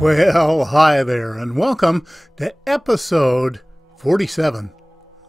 Well, hi there, and welcome to episode 47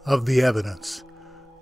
of The Evidence.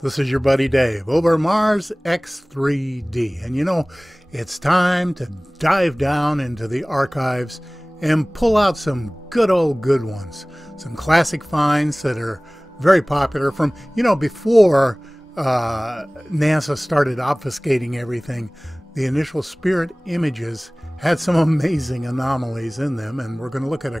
This is your buddy Dave over Mars X3D, and you know, it's time to dive down into the archives and pull out some good old good ones, some classic finds that are very popular from, you know, before uh, NASA started obfuscating everything. The initial Spirit images had some amazing anomalies in them, and we're going to look at a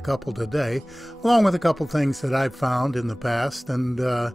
couple today, along with a couple things that I've found in the past, and uh,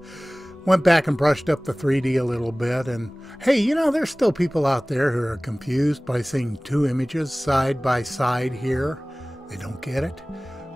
went back and brushed up the 3D a little bit. And hey, you know, there's still people out there who are confused by seeing two images side by side here. They don't get it.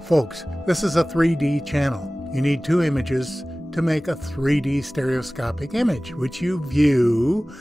Folks, this is a 3D channel. You need two images to make a 3D stereoscopic image, which you view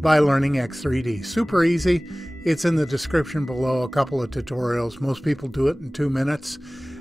by learning X3D. Super easy. It's in the description below, a couple of tutorials. Most people do it in two minutes.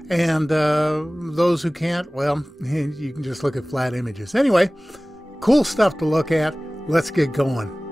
And uh, those who can't, well, you can just look at flat images. Anyway, cool stuff to look at. Let's get going.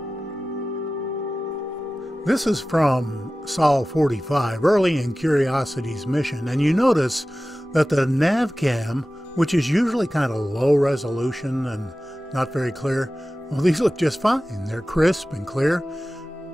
This is from Sol 45, early in Curiosity's mission, and you notice that the NavCam, which is usually kind of low resolution and not very clear, well, these look just fine. They're crisp and clear.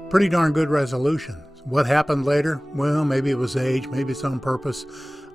Pretty darn good resolution. What happened later? Well, maybe it was age, maybe it's on purpose.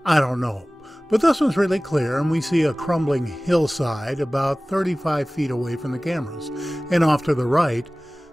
I don't know. But this one's really clear, and we see a crumbling hillside about 35 feet away from the cameras. And off to the right,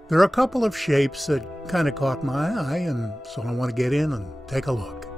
there are a couple of shapes that kind of caught my eye, and so I want to get in and take a look.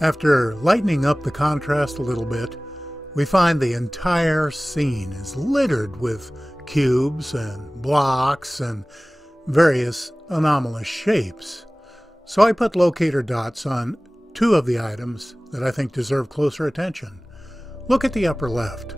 After lightening up the contrast a little bit, we find the entire scene is littered with cubes and blocks and various anomalous shapes. So I put locator dots on two of the items that I think deserve closer attention. Look at the upper left.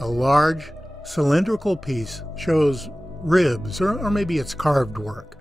A large cylindrical piece shows ribs, or, or maybe it's carved work.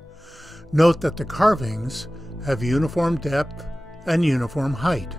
Note that the carvings have uniform depth and uniform height.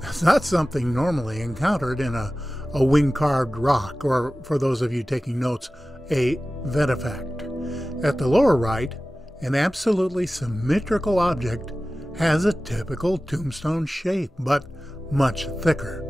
That's not something normally encountered in a, a wing carved rock, or for those of you taking notes, a ventifact. At the lower right, an absolutely symmetrical object has a typical tombstone shape, but much thicker.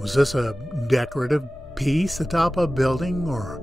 Was this a decorative piece atop a building, or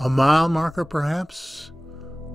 a mile marker perhaps?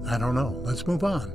I don't know. Let's move on.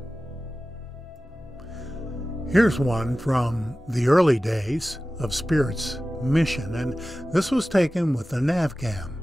Here's one from the early days of Spirit's mission, and this was taken with the NavCam.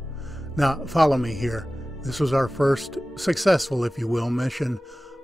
Now, follow me here. This was our first successful, if you will, mission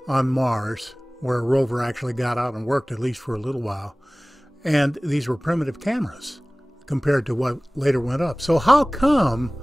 on Mars, where a rover actually got out and worked at least for a little while. And these were primitive cameras compared to what later went up. So, how come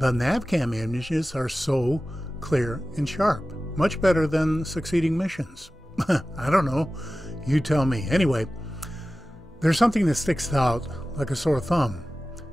the NavCam images are so clear and sharp? Much better than succeeding missions. I don't know. You tell me. Anyway, there's something that sticks out like a sore thumb.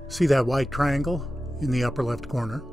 See that white triangle in the upper left corner?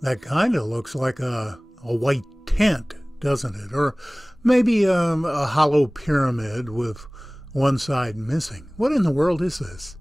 That kind of looks like a, a white tent, doesn't it? Or maybe um, a hollow pyramid with one side missing. What in the world is this?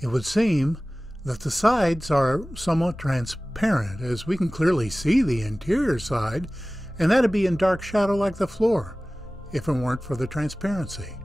It would seem that the sides are somewhat transparent, as we can clearly see the interior side, and that'd be in dark shadow like the floor, if it weren't for the transparency.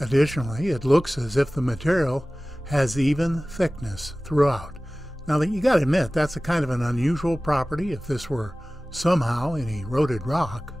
Additionally, it looks as if the material has even thickness throughout. Now, that you got to admit, that's a kind of an unusual property if this were somehow an eroded rock.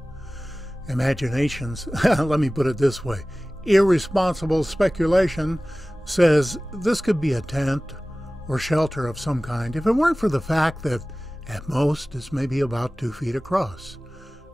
Imaginations, let me put it this way irresponsible speculation says this could be a tent or shelter of some kind if it weren't for the fact that at most it's maybe about two feet across.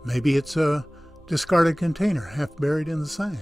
Maybe it's a discarded container half buried in the sand.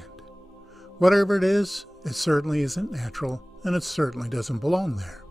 Whatever it is, it certainly isn't natural, and it certainly doesn't belong there.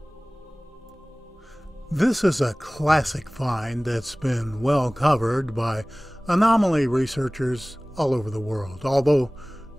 This is a classic find that's been well covered by anomaly researchers all over the world, although,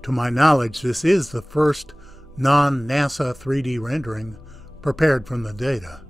to my knowledge, this is the first non-NASA 3D rendering prepared from the data.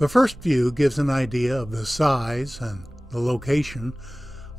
The first view gives an idea of the size and the location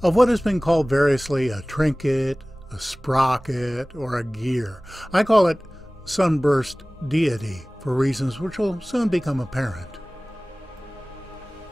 of what has been called variously a trinket, a sprocket, or a gear. I call it sunburst deity for reasons which will soon become apparent.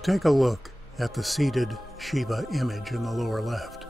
Take a look at the seated Shiva image in the lower left.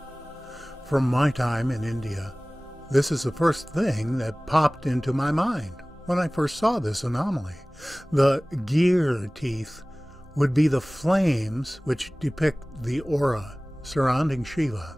From my time in India, this is the first thing that popped into my mind when I first saw this anomaly. The gear teeth would be the flames which depict the aura surrounding Shiva.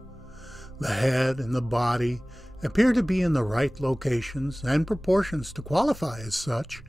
The head and the body appear to be in the right locations and proportions to qualify as such,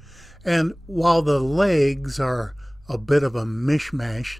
and while the legs are a bit of a mishmash,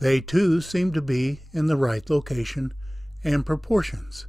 they too seem to be in the right location and proportions.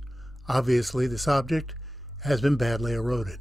Obviously, this object has been badly eroded.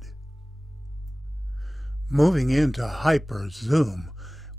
Moving into hyper zoom,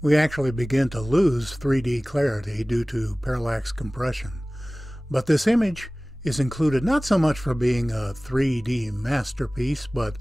we actually begin to lose 3D clarity due to parallax compression. But this image is included not so much for being a 3D masterpiece, but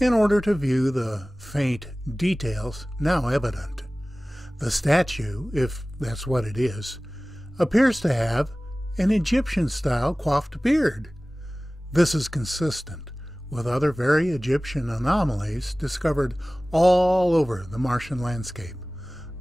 in order to view the faint details now evident. The statue, if that's what it is, appears to have an Egyptian-style coiffed beard. This is consistent with other very Egyptian anomalies discovered all over the Martian landscape,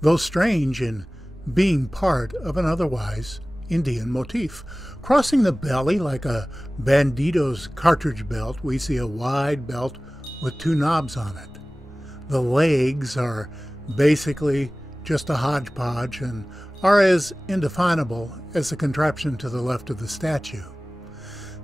though strange in being part of an otherwise Indian motif. Crossing the belly like a bandito's cartridge belt, we see a wide belt with two knobs on it. The legs are basically just a hodgepodge and are as indefinable as the contraption to the left of the statue.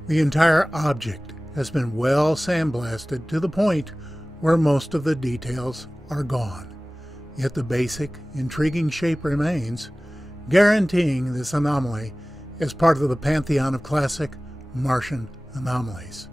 The entire object has been well sandblasted to the point where most of the details are gone. Yet the basic, intriguing shape remains, guaranteeing this anomaly as part of the pantheon of classic Martian anomalies.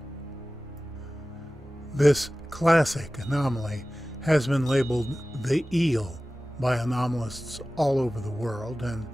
This classic anomaly has been labeled the eel by anomalists all over the world, and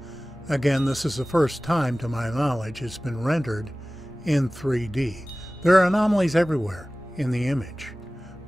again, this is the first time, to my knowledge, it's been rendered in 3D. There are anomalies everywhere in the image,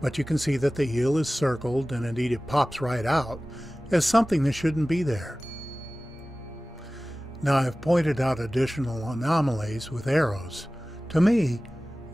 but you can see that the eel is circled, and indeed it pops right out as something that shouldn't be there. Now, I've pointed out additional anomalies with arrows. To me,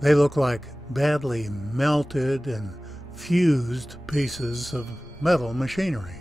they look like badly melted and fused pieces of metal machinery.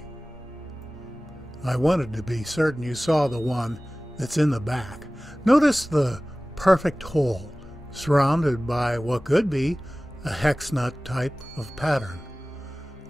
I wanted to be certain you saw the one that's in the back. Notice the perfect hole surrounded by what could be a hex nut type of pattern.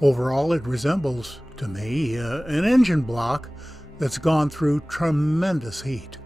Overall, it resembles, to me, uh, an engine block that's gone through tremendous heat.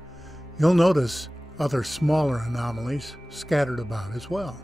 You'll notice other smaller anomalies scattered about as well.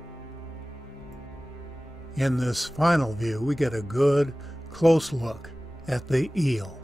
In this final view, we get a good, close look at the eel.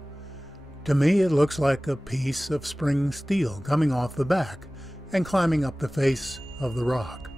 To me, it looks like a piece of spring steel coming off the back and climbing up the face of the rock.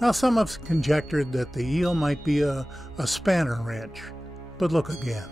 Now, some have conjectured that the eel might be a, a spanner wrench, but look again.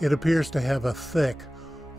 It appears to have a thick,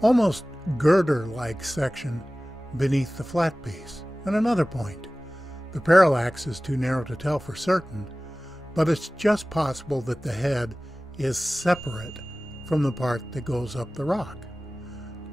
almost girder-like section beneath the flat piece. And another point, the parallax is too narrow to tell for certain, but it's just possible that the head is separate from the part that goes up the rock.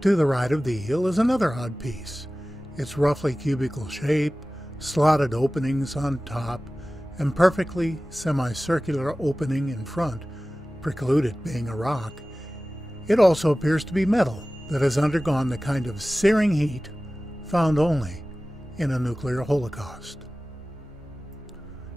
To the right of the eel is another odd piece. Its roughly cubical shape, slotted openings on top, and perfectly semicircular opening in front preclude it being a rock. It also appears to be metal that has undergone the kind of searing heat found only in a nuclear holocaust.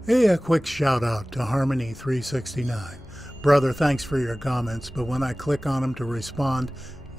Hey, a quick shout out to Harmony 369. Brother, thanks for your comments, but when I click on them to respond,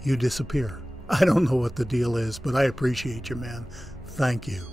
you disappear. I don't know what the deal is, but I appreciate you, man. Thank you.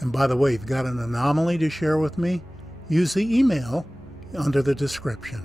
And by the way, if you've got an anomaly to share with me, use the email under the description.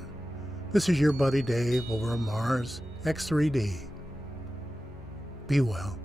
This is your buddy Dave over Mars X3D. Be well.